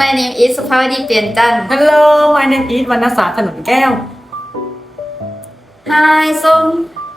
My name is สุภาวดีเปลี่ยนจันทร์ Hello my name is วรรณสาถนนแก้ว Hi Song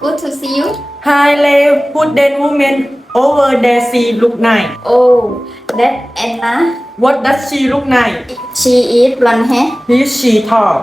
good to see you Hi Lev put that woman over there she look nice Oh that Anna What does she look nice she is blonde hair Is she tall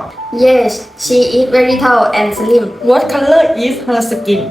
Yes she is very tall and slim What color is her skin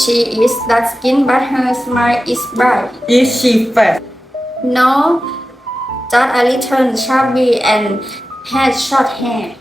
She is dark skin but her smile is bright Is she fat No just a little chubby and has short hair.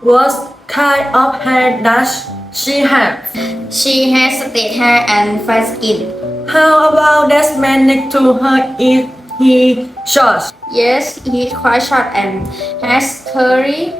What kind of hair does she have She has straight hair and fair skin. How about that man next to her is he short? Yes he is quite short and has curly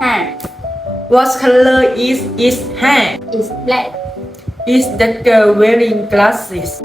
hair. What color is his hair? It's black. Is that girl wearing glasses?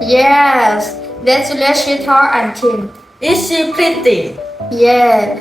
Yes, that's Julia she tall and thin. Is she pretty Yeah,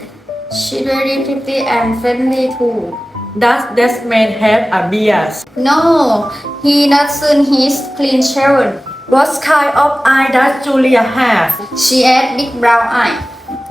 she very pretty and friendly too. Does that man have a beard No, he not soon he's clean shaven. What kind of eye does Julia have She had big brown eye.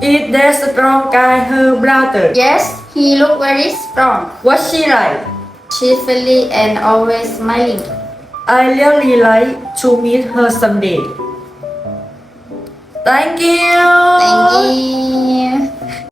Is that strong guy her brother Yes, he look very strong. What's she like She's friendly and always smiling. I really like to meet her someday Thank you.